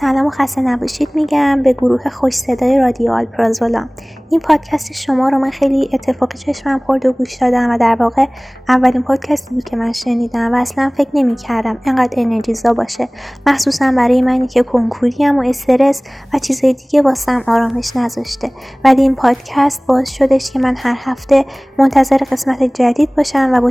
سلام و خسته نباشید میگم به گروه خوش صدای رادیو آلپرازولا. این پادکست شما رو من خیلی اتفاقی چشمم خورد و گوش دادم و در واقع اولین پادکستی بود که من شنیدم و اصلا فکر نمی کردم انقدر انرژیزا باشه. مخصوصا برای منی که کنکوریم و استرس و چیزهای دیگه واسم آرامش نذاشته. ولی این پادکست باعث شدش که من هر هفته منتظر قسمت جدید باشم و با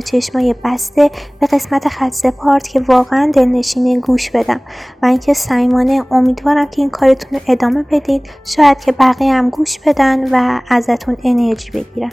چشمای بسته به قسمت خط سپارت که واقعا دلنشینه گوش بدم و اینکه سیمانه امیدوارم که این کارتون رو ادامه بدید شاید که بقیه هم گوش بدن و ازتون انرژی بگیرن.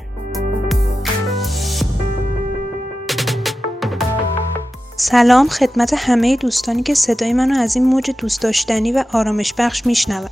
سلام خدمت همه دوستانی که صدای منو از این موج دوست داشتنی و آرامش بخش میشنون.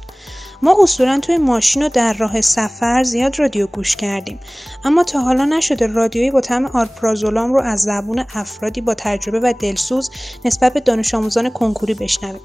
ما اصولا توی ماشین و در راه سفر زیاد رادیو گوش کردیم. اما تا حالا نشده رادیویی با طعم آرپرازولام رو از زبون افرادی با تجربه و دلسوز نسبت به دانش آموزان کنکوری بشنویم.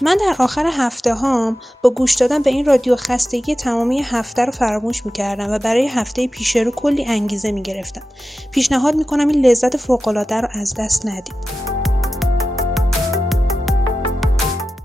من در آخر هفته هام با گوش دادن به این رادیو خستگی تمامی هفته رو فراموش می‌کردم و برای هفته پیش رو کلی انگیزه می‌گرفتم. پیشنهاد می‌کنم این لذت فوقالعاده رو از دست ندید.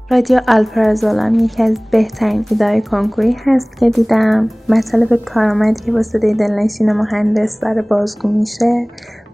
رادیو آلپرازولام یکی از بهترین ایدای کنکوری هست که دیدم. مطالب کارآمدی که با صدای دلنشین مهندس داره بازگو میشه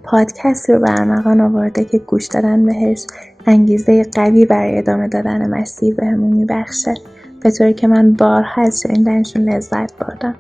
پادکست رو برمغان آورده که گوش دادن بهش انگیزه قوی برای ادامه دادن مسیر بهمون میبخشه. به طوری که من بارها از شنیدنشون لذت بردم.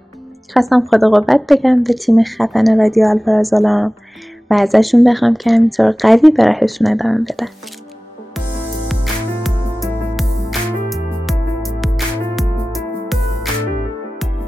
خواستم خدا قوت بگم به تیم خفن رادیو آلپرازولام و ازشون بخوام که همینطور قوی به راهشون ادامه بدن.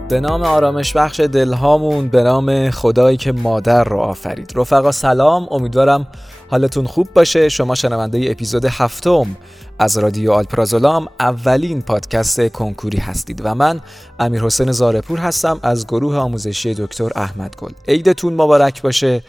به نام آرامش بخش دلهامون به نام خدایی که مادر رو آفرید. رفقا سلام امیدوارم حالتون خوب باشه. شما شنونده اپیزود هفتم از رادیو آلپرازولام اولین پادکست کنکوری هستید و من امیر حسین زارپور هستم از گروه آموزشی دکتر احمد گل. عیدتون مبارک باشه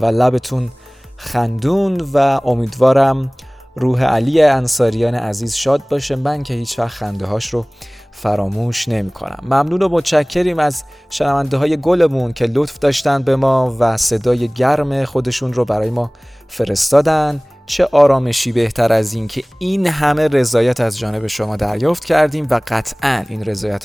و لبتون خندون و امیدوارم روح علی انصاریان عزیز شاد باشه. من که هیچ وقت خنده هاش رو فراموش نمی کنم ممنون و متشکریم از شنونده های گلمون که لطف داشتن به ما و صدای گرم خودشون رو برای ما فرستادن. چه آرامشی بهتر از این که این همه رضایت از جانب شما دریافت کردیم و قطعا این رضایت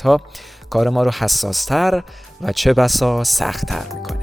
ها کار ما رو حساستر و چه بسا سختتر می‌کنه.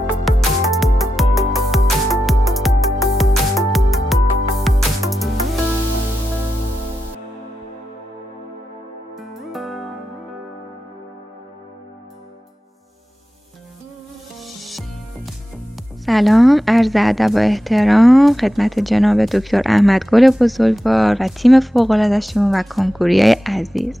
سلام عرض ادب و احترام خدمت جناب دکتر احمد گل بزرگوار و تیم فوقالعادهشون و کنکوری عزیز.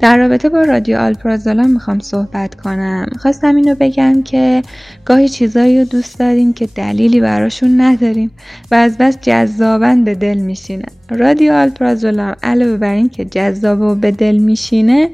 در رابطه با رادیو آلپرازولان می‌خوام صحبت کنم. خواستم اینو بگم که گاهی چیزایی رو دوست داریم که دلیلی براشون نداریم و از بس جذابن به دل میشینه. رادیو آلپرازولام علاوه بر این که جذاب و به دل میشینه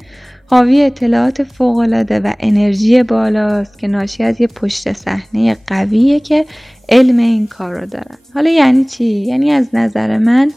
حاوی اطلاعات فوقالعاده و انرژی بالاست که ناشی از یه پشت صحنه قویه که علم این کار رو دارن. حالا یعنی چی؟ یعنی از نظر من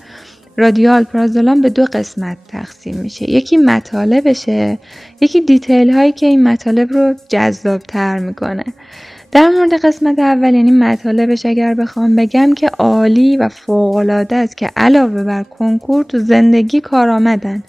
رادیو آلپرازولان به دو قسمت تقسیم میشه. یکی مطالبشه یکی دیتیل هایی که این مطالب رو جذاب تر می‌کنه. در مورد قسمت اول یعنی مطالبش اگر بخوام بگم که عالی و فوقالعاده است که علاوه بر کنکور تو زندگی کار آمدن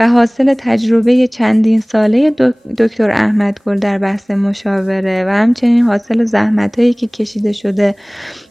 و حاصل تجربه چندین ساله دکتر احمد گل در بحث مشاوره و همچنین حاصل زحمت هایی که کشیده شده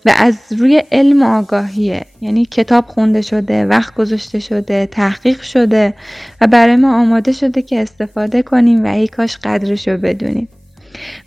و از روی علم آگاهیه. یعنی کتاب خونده شده وقت گذاشته شده تحقیق شده و برای ما آماده شده که استفاده کنیم و ای کاش قدرش رو بدونیم.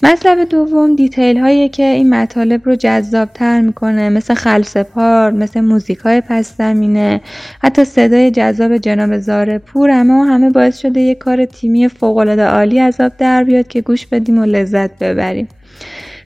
مطلب دوم دیتیل هایی که این مطالب رو جذاب تر می‌کنه مثل خلسپار مثل موزیک های پس زمینه حتی صدای جذاب جناب زاره پور اما همه باعث شده یه کار تیمی فوق العاده عالی عذاب در بیاد که گوش بدیم و لذت ببریم.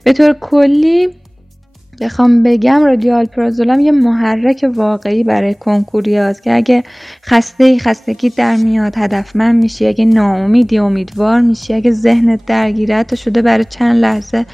به طور کلی بخوام بگم رادیال پرازولام یه محرک واقعی برای کنکوری هست که اگه خسته خستگی در میاد هدفمند میشی اگه ناامیدی امیدوار میشی اگه ذهنت درگیره تا شده برای چند لحظه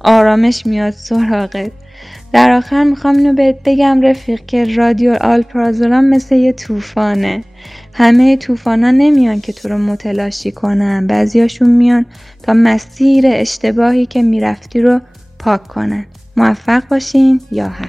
آرامش میاد سراغت. در آخر می‌خوام اینو بهت بگم رفیق که رادیو آلپرازولام مثل یه طوفانه. همه طوفانا نمیان که تو رو متلاشی کنن بعضیاشون میان تا مسیر اشتباهی که می‌رفتی رو پاک کنن. موفق باشین یا هم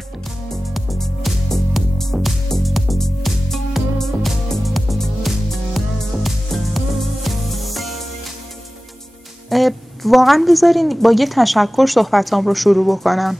واقعا بذارین با یه تشکر صحبتام رو شروع بکنم.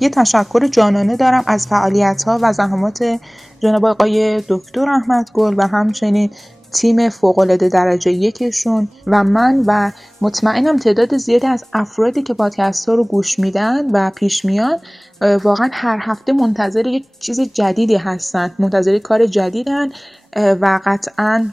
یه تشکر جانانه دارم از فعالیت ها و زحمات جناب آقای دکتر احمد گل و همچنین تیم فوقالعاده درجه یکشون و من و مطمئنم تعداد زیادی از افرادی که پادکست ها رو گوش میدن و پیش میان واقعا هر هفته منتظر یک چیز جدیدی هستن منتظر کار جدیدن و قطعا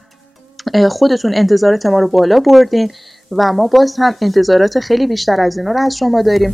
خودتون انتظارات ما رو بالا بردین و ما باز هم انتظارات خیلی بیشتر از اینا رو از شما داریم.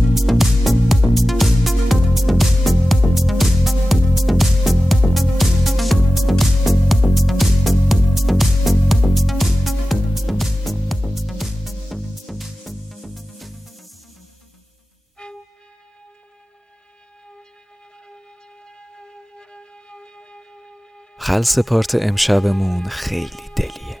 سپارت امشبمون خیلی دلیه.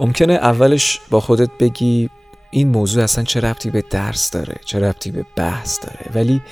ممکنه اولش با خودت بگی این موضوع اصلا چه ربطی به درس داره چه ربطی به بحث داره ولی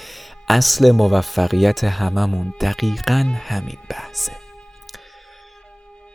اصل موفقیت هممون دقیقا همین بحثه.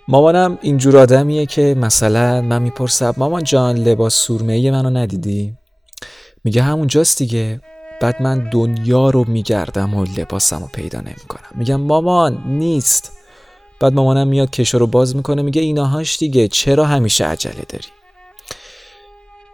مامانم اینجور آدمیه که مثلا من می‌پرسم مامان جان لباس سورمه منو ندیدی؟ میگه همونجاست دیگه. بعد من دنیا رو میگردم و لباسم رو پیدا نمی‌کنم. میگم مامان نیست. بعد مامانم میاد کشو رو باز می‌کنه میگه ایناهاش دیگه چرا همیشه عجله داری؟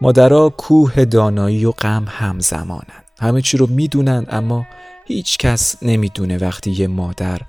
مادرها کوه دانایی و غم همزمانن همه چی رو می‌دونن اما هیچ کس نمی‌دونه وقتی یه مادر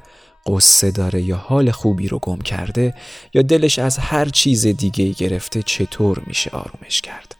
قصه داره یا حال خوبی رو گم کرده یا دلش از هر چیز دیگه گرفته چطور میشه آرومش کرد.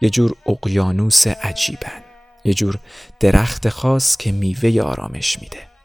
یه جور اقیانوس عجیبن یه جور درخت خاص که میوه آرامش میده.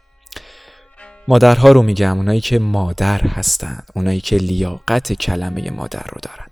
مادرها رو میگم اونایی که مادر هستن اونایی که لیاقت کلمه مادر رو دارن.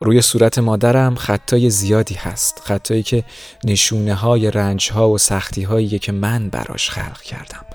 روی صورت مادرم خطای زیادی هست خطایی که نشونه های رنج ها و سختی هایی که من براش خلق کردم.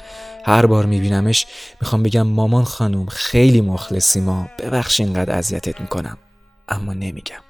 هر بار میبینمش می‌خوام بگم مامان خانوم خیلی مخلصی ما ببخش اینقدر اذیتت می‌کنم. اما نمیگم.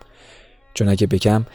چون اگه بگم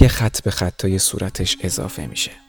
یه خط به خطای صورتش اضافه میشه.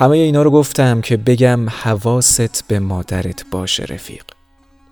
همه اینا رو گفتم که بگم حواست به مادرت باشه رفیق.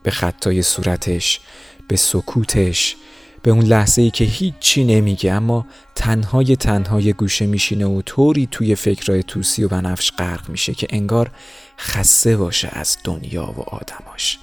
به خطای صورتش به سکوتش به اون لحظه ای که هیچی نمیگه اما تنهای تنهای گوشه میشینه و طوری توی فکرای توسی و بنفش غرق میشه که انگار خسته باشه از دنیا و آدماش.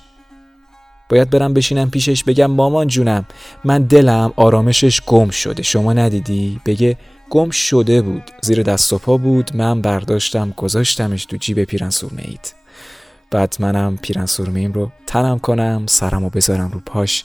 باید برم بشینم پیشش بگم مامان جونم من دلم آرامشش گم شده. شما ندیدی؟ بگه گم شده بود. زیر دست و پا بود. من برداشتم گذاشتمش تو جیب پیرن سرمه بعد منم پیرن سرمه رو تنم کنم سرم و بذارم رو پاش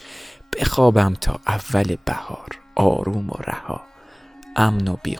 بخوابم تا اول بهار. آروم و رها. امن و بی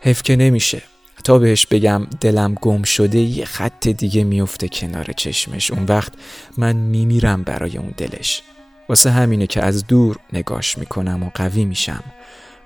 حیف که نمیشه. تا بهش بگم دلم گم شده یه خط دیگه میفته کنار چشمش. اون وقت من میمیرم برای اون دلش. واسه همینه که از دور نگاش می‌کنم و قوی میشم.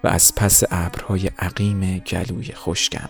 و از پس ابرهای عقیم گلوی خشکم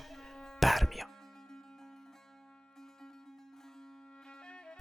برمیام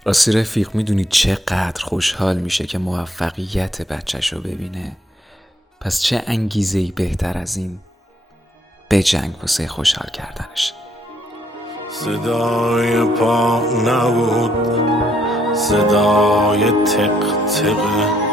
راستی رفیق می‌دونی چقدر خوشحال میشه که موفقیت بچهش رو ببینه؟ پس چه انگیزه ای بهتر از این به جنگ واسه خوشحال کردنش؟ صدای پا نبود صدای تق تق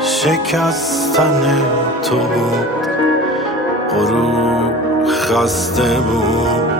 شکستن تو بود. غروب خسته بود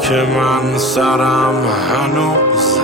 که من سرم هنوز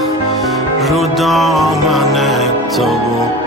رو دامن تو بود.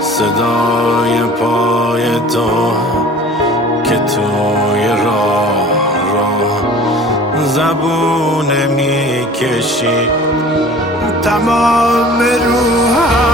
صدای پای تو که توی راه راه زبون می‌کشی. تمام روحمو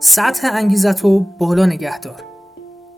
سطح انگیزت رو بالا نگه دار.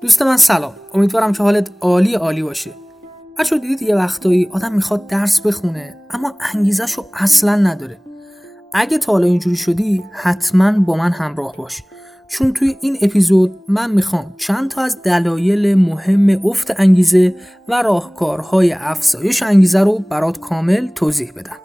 دوست من سلام. امیدوارم که حالت عالی عالی باشه. بچه دیدید یه وقتایی آدم می‌خواد درس بخونه اما انگیزش رو اصلا نداره. اگه تا حالا اینجوری شدی حتما با من همراه باش. چون توی این اپیزود من می‌خوام چند تا از دلایل مهم افت انگیزه و راهکارهای افزایش انگیزه رو برات کامل توضیح بدم.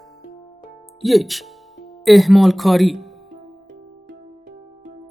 یک اهمال کاری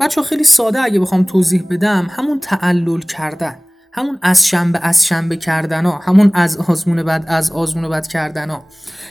بچه خیلی ساده اگه بخوام توضیح بدم همون تعلل کردن همون از شنبه از شنبه کردن ها همون از آزمون بعد از آزمون بعد کردن ها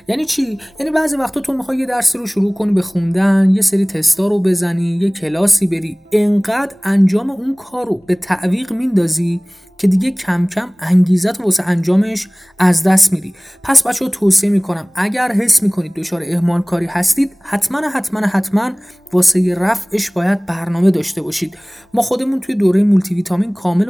یعنی چی؟ یعنی بعضی وقتا تو می‌خوای یه درسی رو شروع کنی به خوندن یه سری تستا رو بزنی یه کلاسی بری. انقدر انجام اون کار رو به تعویق میندازی که دیگه کم کم انگیزت واسه انجامش از دست میری پس بچه توصیه می‌کنم اگر حس می‌کنید دچار اهمال کاری هستید حتما حتما حتما واسه رفعش باید برنامه داشته باشید. ما خودمون توی دوره مولتی ویتامین کامل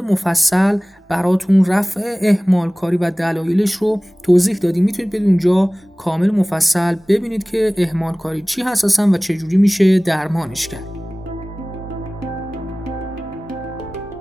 مفصل براتون رفع اهمال کاری و دلایلش رو توضیح دادیم. می‌تونید برید اونجا کامل مفصل ببینید که اهمال کاری چی هست و چجوری میشه درمانش کرد.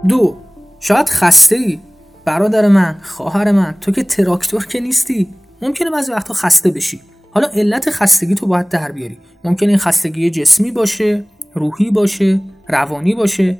دو شاید خسته ای برادر من خواهر من تو که تراکتور که نیستی. ممکنه بعضی وقتا خسته بشی. حالا علت خستگی تو باید در بیاری. ممکنه این خستگی جسمی باشه روحی باشه روانی باشه.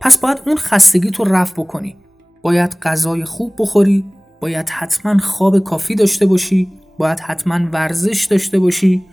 پس باید اون خستگی تو رفع بکنی. باید غذای خوب بخوری باید حتما خواب کافی داشته باشی باید حتما ورزش داشته باشی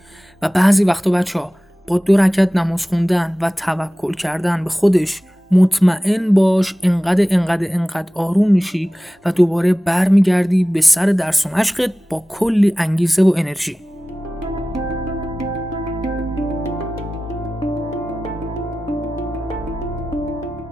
و بعضی وقتا بچه ها با دو رکت نماز خوندن و توکل کردن به خودش مطمئن باش انقدر انقدر انقدر آروم میشی و دوباره برمیگردی به سر درس و مشقت با کلی انگیزه و انرژی.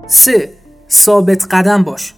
سه ثابت قدم باش.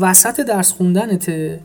وسط درس خوندنته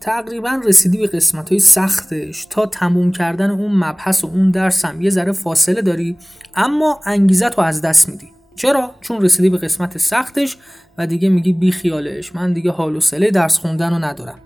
تقریبا رسیدی به قسمت های سختش تا تموم کردن اون مبحث و اون درس هم. یه ذره فاصله داری اما انگیزت رو از دست میدی. چرا؟ چون رسیدی به قسمت سختش و دیگه میگی بی خیالش. من دیگه حال و سله درس خوندن رو ندارم.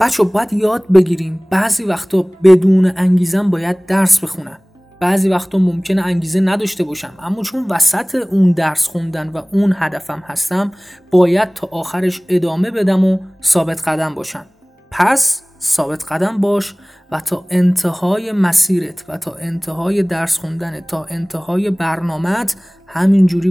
بچه باید یاد بگیریم بعضی وقتا بدون انگیزم باید درس بخونم بعضی وقتا ممکنه انگیزه نداشته باشم. اما چون وسط اون درس خوندن و اون هدفم هستم باید تا آخرش ادامه بدم و ثابت قدم باشم. پس ثابت قدم باش و تا انتهای مسیرت و تا انتهای درس خوندن تا انتهای برنامت همینجوری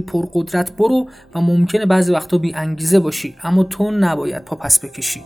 پرقدرت برو و ممکنه بعضی وقتا بی انگیزه باشی اما تو نباید پا پس بکشی.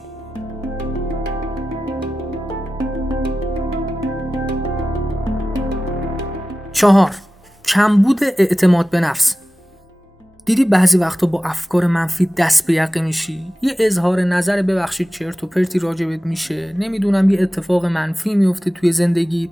چهار کمبود اعتماد به نفس. دیدی بعضی وقتا با افکار منفی دست به یقه میشی؟ یه اظهار نظر ببخشید چرت و پرتی راجبت میشه. نمی‌دونم یه اتفاق منفی میفته توی زندگیت.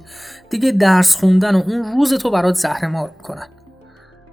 دیگه درس خوندن و اون روز تو برات زهره مار می‌کنن.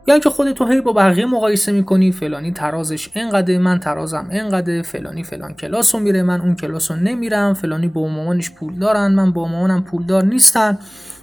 یا اینکه خودتو هی با بقیه مقایسه می‌کنی فلانی ترازش انقدر من ترازم انقدر فلانی فلان کلاسو میره من اون کلاسو نمیرم فلانی با مامانش پول دارن من با مامانم پولدار نیستن.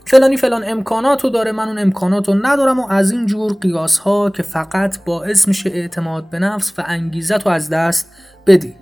فلانی فلان امکاناتو داره من اون امکاناتو ندارم و از این جور قیاس ها که فقط باعث میشه اعتماد به نفس و انگیزت رو از دست بدی.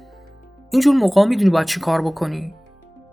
اینجور موقع می‌دونی باید چی کار بکنی؟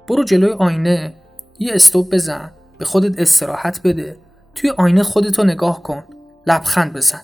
برو جلوی آینه یه استوب بزن به خودت استراحت بده توی آینه خودتو نگاه کن لبخند بزن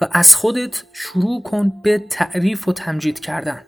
و از خودت شروع کن به تعریف و تمجید کردن.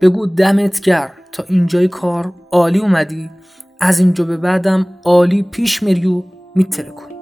بگو دمت گر تا اینجای کار عالی اومدی از اینجا به بعدم عالی پیش میری و میتره کنی.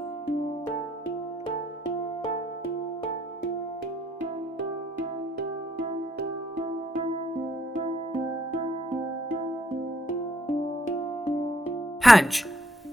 پنج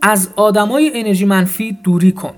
از آدمای انرژی منفی دوری کن.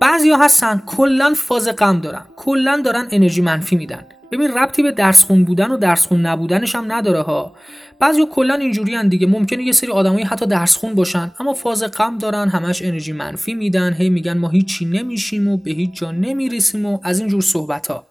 بعضیا هستن کلا فاز غم دارن کلا دارن انرژی منفی میدن. ببین ربطی به درس خون بودن و درس خون نبودنش هم نداره ها. بعضی کلا اینجوری دیگه ممکنه یه سری آدمایی حتی درس خون باشن اما فاز غم دارن همش انرژی منفی میدن هی میگن ما هیچی نمیشیم و به هیچ جا نمی‌رسیم و از اینجور صحبت ها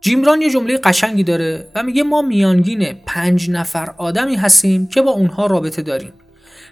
جیمران یه جمله قشنگی داره و میگه ما میانگین پنج نفر آدمی هستیم که با اونها رابطه داریم.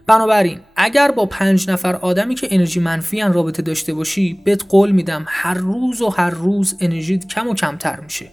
بنابراین اگر با پنج نفر آدمی که انرژی منفی ان رابطه داشته باشی بهت قول میدم هر روز و هر روز انرژیت کم و کمتر میشه.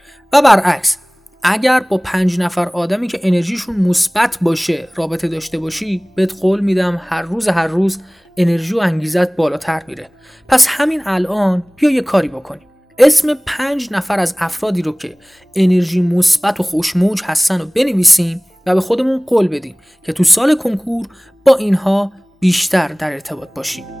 و برعکس اگر با پنج نفر آدمی که انرژیشون مثبت باشه رابطه داشته باشی بهت قول میدم هر روز هر روز انرژی و انگیزت بالاتر میره. پس همین الان بیا یه کاری بکنیم. اسم پنج نفر از افرادی رو که انرژی مثبت و خوشموج هستن رو بنویسیم و به خودمون قول بدیم که تو سال کنکور با اینها بیشتر در ارتباط باشیم.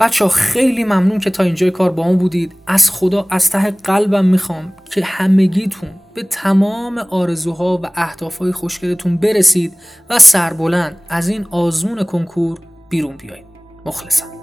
بچه خیلی ممنون که تا اینجای کار با اون بودید. از خدا از ته قلبم می‌خوام که همگیتون به تمام آرزوها و اهدافهای خوشگلتون برسید و سربلند از این آزمون کنکور بیرون بیایید. مخلصم.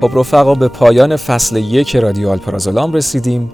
خب رفقا به پایان فصل یک رادیو آلپرازولام رسیدیم.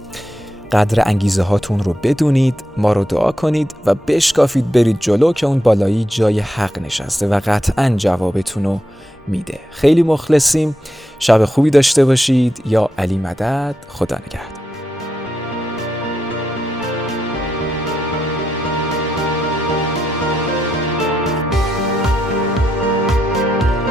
قدر انگیزه هاتون رو بدونید ما رو دعا کنید و بشکافید برید جلو که اون بالایی جای حق نشسته و قطعا جوابتون رو میده. خیلی مخلصیم. شب خوبی داشته باشید. یا علی مدد خدا نگهدار.